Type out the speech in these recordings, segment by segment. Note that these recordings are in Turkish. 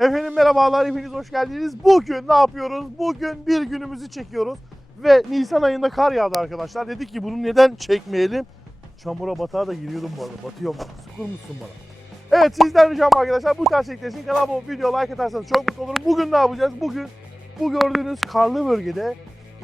Efendim merhabalar, hepiniz hoş geldiniz. Bugün ne yapıyoruz? Bugün bir günümüzü çekiyoruz. Ve Nisan ayında kar yağdı arkadaşlar. Dedik ki bunu neden çekmeyelim? Çamura batağa da giriyordum bu arada. Batıyorum. Sıkır mısın bana? Evet sizden ricam arkadaşlar bu tarz çektiğiniz için video like atarsanız çok mutlu olurum. Bugün ne yapacağız? Bugün bu gördüğünüz karlı bölgede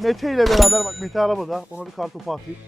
Mete ile beraber bak Mete arabada ona bir kar topu atayım.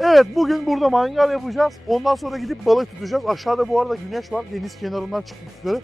Evet bugün burada mangal yapacağız. Ondan sonra gidip balık tutacağız. Aşağıda bu arada güneş var. Deniz kenarından çıktık yukarı.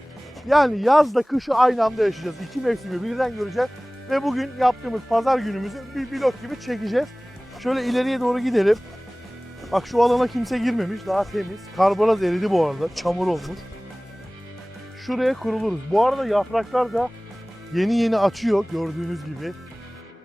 Yani yazla kışı aynı anda yaşayacağız. İki mevsimi birden göreceğiz. Ve bugün yaptığımız pazar günümüzü bir vlog gibi çekeceğiz. Şöyle ileriye doğru gidelim. Bak şu alana kimse girmemiş. Daha temiz. Karbonaz eridi bu arada. Çamur olmuş. Şuraya kuruluruz. Bu arada yapraklar da yeni yeni açıyor gördüğünüz gibi.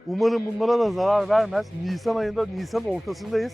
Umarım bunlara da zarar vermez. Nisan ayında, Nisan ortasındayız.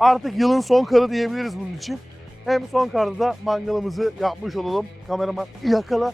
Artık yılın son karı diyebiliriz bunun için. Hem son karda da mangalımızı yapmış olalım. Kameraman yakala.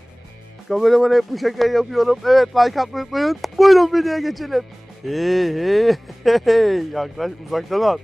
Kameraman hep bu şakayı yapıyorum. Evet like atmayı unutmayın. Buyurun videoya geçelim. Hey hey hey. Yaklaş uzaktan at.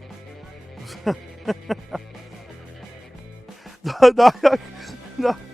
daha daha. Daha.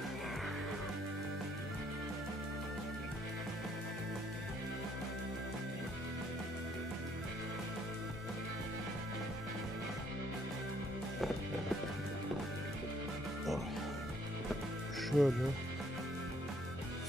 Şöyle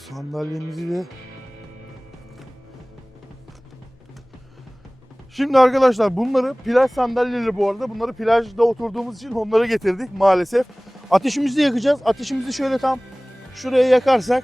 sandalyemizi de Şimdi arkadaşlar bunları plaj sandalyeleri bu arada. Bunları plajda oturduğumuz için onları getirdik maalesef. Ateşimizi yakacağız. Ateşimizi şöyle tam şuraya yakarsak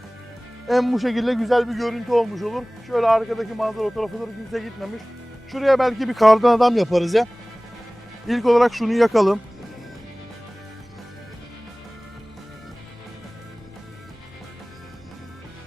en bu şekilde güzel bir görüntü olmuş olur. Şöyle arkadaki manzara o tarafa doğru kimse gitmemiş. Şuraya belki bir kardan adam yaparız ya. İlk olarak şunu yakalım.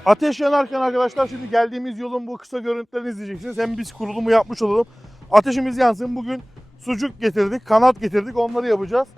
Ateş yanarken arkadaşlar şimdi geldiğimiz yolun bu kısa görüntülerini izleyeceksiniz. Hem biz kurulumu yapmış olalım. Ateşimiz yansın. Bugün sucuk getirdik, kanat getirdik. Onları yapacağız.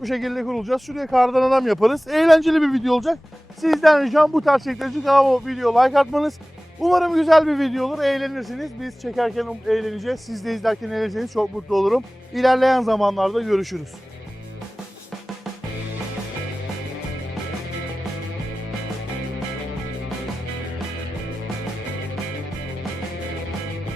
Bu şekilde kurulacağız. Şuraya kardan adam yaparız. Eğlenceli bir video olacak. Sizden ricam bu tarz şekilde için kanalıma video like atmanız. Umarım güzel bir video olur. Eğlenirsiniz. Biz çekerken eğleneceğiz. Siz de izlerken eğlenirseniz çok mutlu olurum. İlerleyen zamanlarda görüşürüz.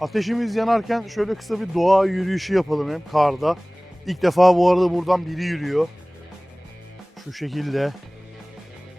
Ateşimiz yanarken şöyle kısa bir doğa yürüyüşü yapalım hem karda. İlk defa bu arada buradan biri yürüyor. Şu şekilde.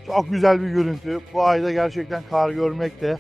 Çok güzel bir görüntü. Bu ayda gerçekten kar görmek de.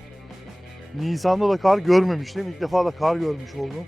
Nisan'da da kar görmemiştim. İlk defa da kar görmüş oldum.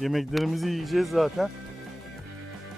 Yemeklerimizi yiyeceğiz zaten.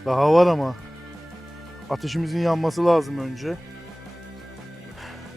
Daha var ama. Ateşimizin yanması lazım önce.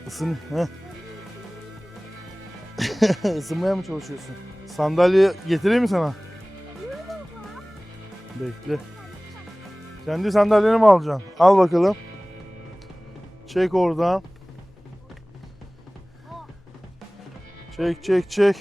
Isın. Heh. Isınmaya mı çalışıyorsun? Sandalye getireyim mi sana? Bekle. Kendi sandalyeni mi alacaksın? Al bakalım. Çek oradan. Çek çek çek.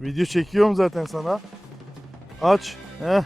Video çekiyorum zaten sana. Aç. Heh.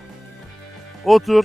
Otur.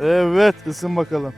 Evet ısın bakalım.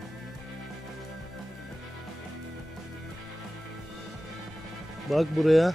Bak buraya.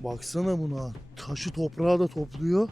Baksana buna. Taşı toprağı da topluyor.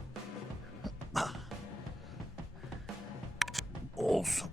Olsun.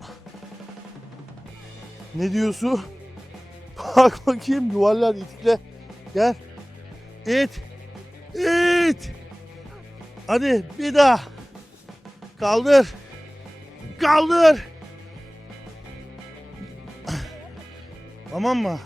Ne diyorsun? Bak bakayım yuvarlar itikle. Gel. İt. Hadi bir daha. Kaldır. Kaldır. Tamam mı?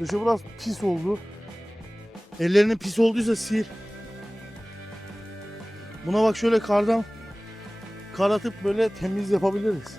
Dışı biraz pis oldu. Ellerinin pis olduysa sil. Buna bak şöyle kardan kar atıp böyle temiz yapabiliriz.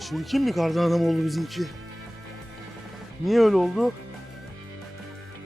Çirkin bir kardan adam oldu bizimki. Niye öyle oldu?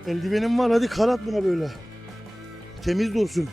Eldivenim var hadi kar at buna böyle. Temiz dursun.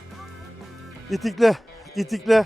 İtikle, itikle,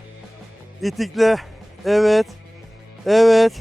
itikle. Evet, evet.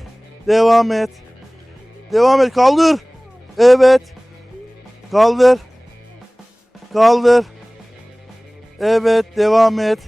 Devam et. Devam et. Kaldır. Evet. Kaldır. Kaldır. Evet, devam et.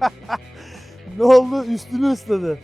ne oldu? Üstünü ısladı.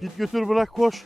Git götür bırak koş.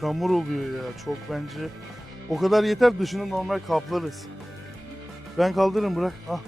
Çamur oluyor ya çok bence. O kadar yeter dışını normal kaplarız. Ben kaldırırım bırak. Ah.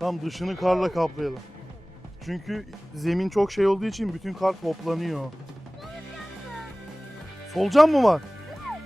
Tam dışını karla kaplayalım. Çünkü zemin çok şey olduğu için bütün kar toplanıyor. Solucan mı var?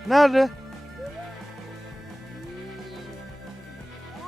Nerede?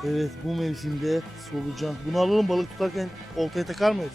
Evet bu mevsimde solucan. Bunu alalım balık tutarken oltaya takar mıyız?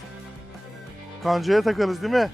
Kancaya takarız değil mi?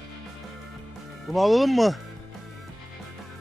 Bunu alalım mı?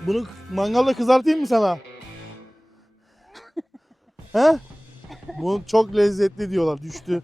Bunu mangalda kızartayım mı sana? He? Bu çok lezzetli diyorlar. Düştü.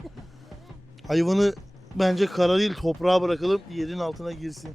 Hayvanı bence kara değil toprağa bırakalım yerin altına girsin.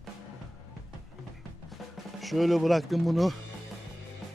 Şöyle bıraktım bunu.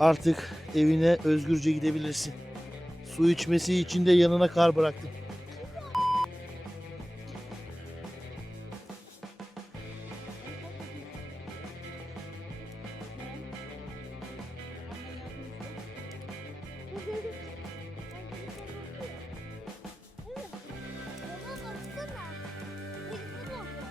Artık evine özgürce gidebilirsin. Su içmesi için de yanına kar bıraktım.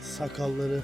Sakalları.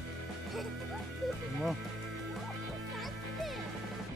Tamam.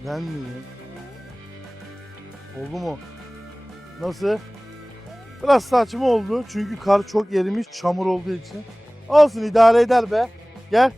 Ben miyim? Oldu mu? Nasıl? Biraz saçma oldu çünkü kar çok erimiş çamur olduğu için. Olsun idare eder be. Gel.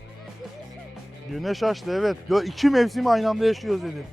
Güneş açtı evet. İki mevsim aynı anda yaşıyoruz dedim.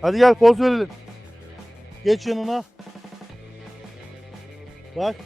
Hadi gel poz verelim. Geç yanına. Bak.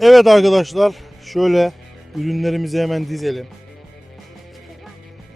Evet arkadaşlar şöyle ürünlerimizi hemen dizelim.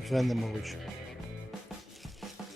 Efendim babacığım.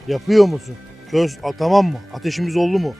Yapıyor musun? Köz A, tamam mı? Ateşimiz oldu mu?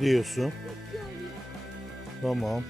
Diyorsun. Tamam.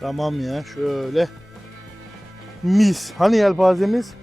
Tamam ya şöyle. Mis. Hani yelpazemiz?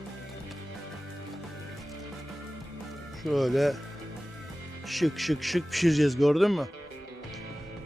Şöyle şık şık şık pişireceğiz gördün mü?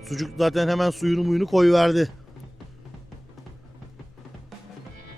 Sucuk zaten hemen suyunu muyunu koyuverdi.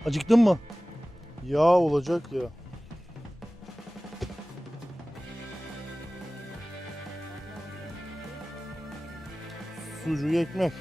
Acıktın mı? Yağ olacak ya. Sucuğu ekmek.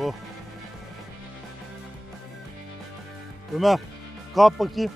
Oh. Ömer, kap bakayım.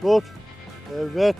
Tut. Evet.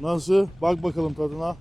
Nasıl? Bak bakalım tadına.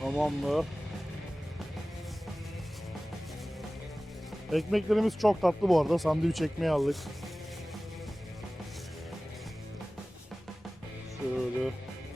Tamamdır. Ekmeklerimiz çok tatlı bu arada. Sandviç ekmeği aldık. Şöyle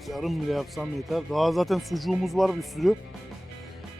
yarım bile yapsam yeter. Daha zaten sucuğumuz var bir sürü.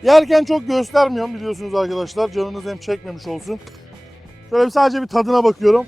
Yerken çok göstermiyorum biliyorsunuz arkadaşlar. Canınız hem çekmemiş olsun. Şöyle bir sadece bir tadına bakıyorum.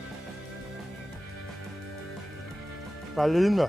Belledin mi?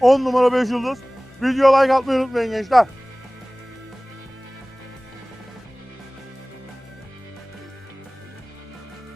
10 numara 5 yıldız. Videoya like atmayı unutmayın gençler.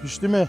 Pişti mi?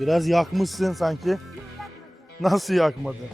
Biraz yakmışsın sanki. Nasıl yakmadın?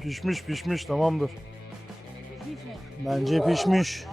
Pişmiş pişmiş tamamdır. Bence pişmiş.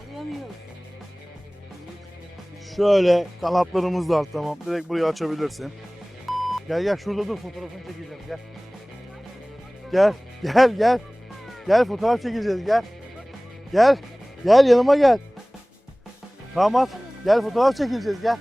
Şöyle kanatlarımız da var tamam. Direkt burayı açabilirsin. Gel gel şurada dur fotoğrafını çekeceğim gel. Gel gel gel. Gel fotoğraf çekeceğiz gel. Gel. Gel yanıma gel. Tamam. Gel fotoğraf çekileceğiz gel.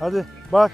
Hadi bak.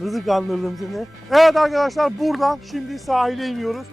Nasıl kandırdım seni? Evet arkadaşlar buradan şimdi sahile iniyoruz.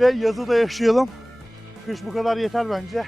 Ve yazıda yaşayalım. Kış bu kadar yeter bence.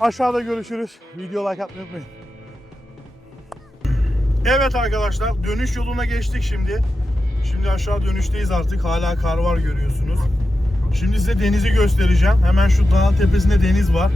Aşağıda görüşürüz. Video like atmayı unutmayın. Evet arkadaşlar dönüş yoluna geçtik şimdi. Şimdi aşağı dönüşteyiz artık. Hala kar var görüyorsunuz. Şimdi size denizi göstereceğim. Hemen şu dağın tepesinde deniz var.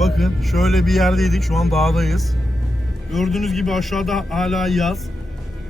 Bakın şöyle bir yerdeydik. Şu an dağdayız. Gördüğünüz gibi aşağıda hala yaz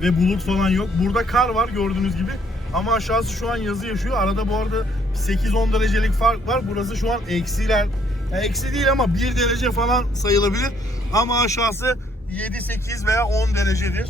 ve bulut falan yok. Burada kar var gördüğünüz gibi. Ama aşağısı şu an yazı yaşıyor. Arada bu arada 8-10 derecelik fark var. Burası şu an eksiler. Yani eksi değil ama 1 derece falan sayılabilir. Ama aşağısı 7-8 veya 10 derecedir.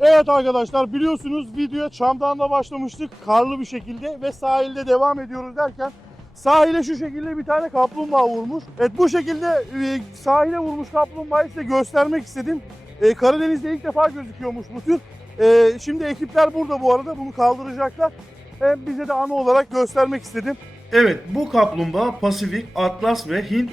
Evet arkadaşlar biliyorsunuz videoya Çamdağ'da başlamıştık karlı bir şekilde ve sahilde devam ediyoruz derken sahile şu şekilde bir tane kaplumbağa vurmuş. Evet bu şekilde e, sahile vurmuş kaplumbağayı size göstermek istedim. E, Karadeniz'de ilk defa gözüküyormuş bu tür. E, şimdi ekipler burada bu arada bunu kaldıracaklar. Hem bize de anı olarak göstermek istedim. Evet bu kaplumbağa Pasifik, Atlas ve Hint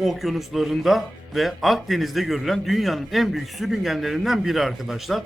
okyanuslarında ve Akdeniz'de görülen dünyanın en büyük sürüngenlerinden biri arkadaşlar.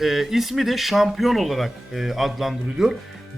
E, ismi de şampiyon olarak e, adlandırılıyor.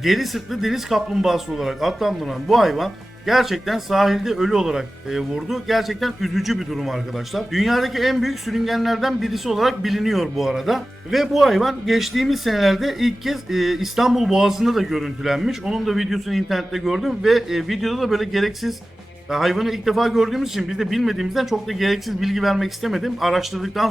Deri sırtlı deniz kaplumbağası olarak adlandırılan bu hayvan gerçekten sahilde ölü olarak e, vurdu. Gerçekten üzücü bir durum arkadaşlar. Dünyadaki en büyük sürüngenlerden birisi olarak biliniyor bu arada. Ve bu hayvan geçtiğimiz senelerde ilk kez e, İstanbul Boğazı'nda da görüntülenmiş. Onun da videosunu internette gördüm ve e, videoda da böyle gereksiz Hayvanı ilk defa gördüğümüz için biz de bilmediğimizden çok da gereksiz bilgi vermek istemedim. Araştırdıktan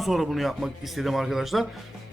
sonra bunu yapmak istedim arkadaşlar.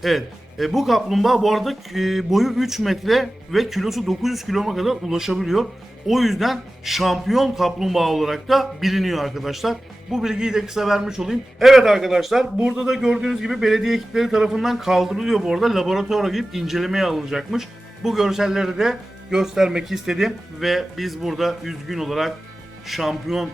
Evet. e, bu kaplumbağa bu arada e, boyu 3 metre ve kilosu 900 kiloma kadar ulaşabiliyor. O yüzden şampiyon kaplumbağa olarak da biliniyor arkadaşlar. Bu bilgiyi de kısa vermiş olayım. Evet arkadaşlar burada da gördüğünüz gibi belediye ekipleri tarafından kaldırılıyor bu arada. Laboratuvara gidip incelemeye alınacakmış. Bu görselleri de göstermek istedim ve biz burada üzgün olarak şampiyon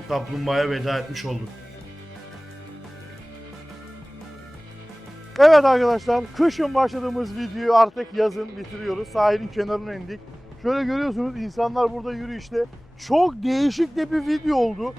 kaplumbağaya veda etmiş olduk. Evet arkadaşlar, kışın başladığımız videoyu artık yazın bitiriyoruz. Sahilin kenarına indik. Şöyle görüyorsunuz insanlar burada yürüyüşte. Çok değişik de bir video oldu.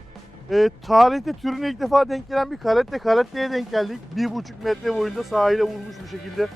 Ee, tarihte türüne ilk defa denk gelen bir karette karetteye denk geldik. Bir buçuk metre boyunda sahile vurmuş bir şekilde.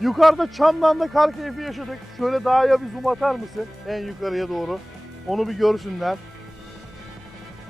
Yukarıda Çamlı'da kar keyfi yaşadık. Şöyle dağa bir zoom atar mısın? En yukarıya doğru. Onu bir görsünler.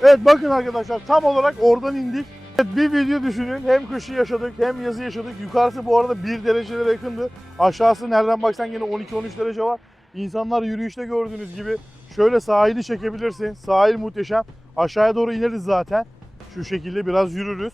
Evet bakın arkadaşlar tam olarak oradan indik. Evet, bir video düşünün. Hem kışı yaşadık hem yazı yaşadık. Yukarısı bu arada 1 derecelere yakındı. Aşağısı nereden baksan yine 12-13 derece var. İnsanlar yürüyüşte gördüğünüz gibi şöyle sahili çekebilirsin. Sahil muhteşem. Aşağıya doğru ineriz zaten. Şu şekilde biraz yürürüz.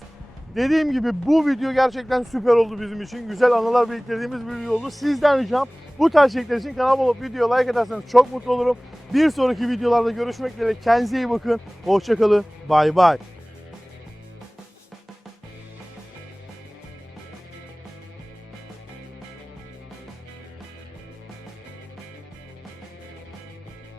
Dediğim gibi bu video gerçekten süper oldu bizim için. Güzel anılar biriktirdiğimiz bir video oldu. Sizden ricam bu tarz içerikler için kanalıma olup video like ederseniz çok mutlu olurum. Bir sonraki videolarda görüşmek dileğiyle. Kendinize iyi bakın. Hoşçakalın. Bay bay.